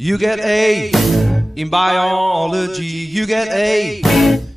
You get A in biology. You get A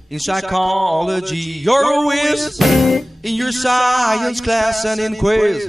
in psychology. You're a whiz in your science class and in quiz.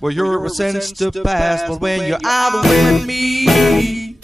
Well, you're a sense to pass, but when you're out with me,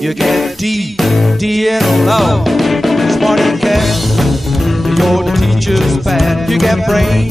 you get D, D and love. Smart and cat. You're the teacher's pet. You get brain,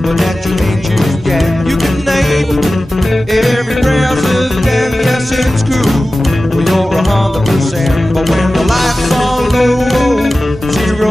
but that you ain't used it's cool. Well, you're a hundred percent, but when the lights on low, zero,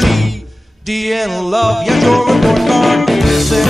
D, D in love. Yes, you're a card missing.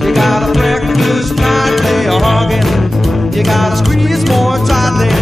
You gotta breakfast nightly hugging. You gotta squeeze more tightly.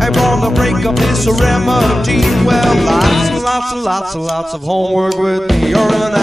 I wanna break up this remedy. Well, lots and lots and lots and lots of homework with me. You're an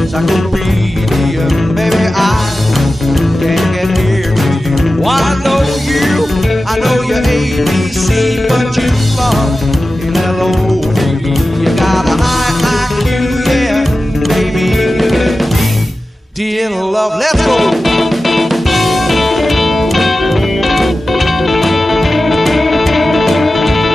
encyclopedia, D, D in love. Let's go.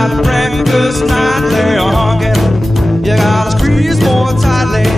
Got breakfast nightly honking. You gotta squeeze more tightly.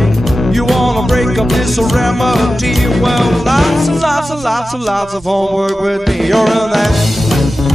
You wanna break up this remedy. Well, lots and lots and lots and lots of homework with me. You're in that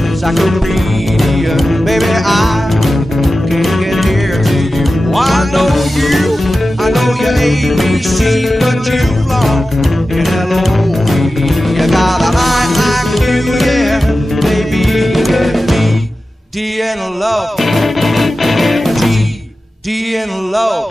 encyclopedia. Baby, I can't get here to you. Oh, I know you, I know you're ABC, but you flunk in L-O-V-E. D, D in love. D, D in love.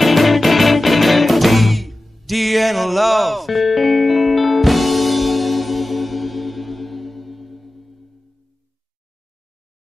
D, D in love.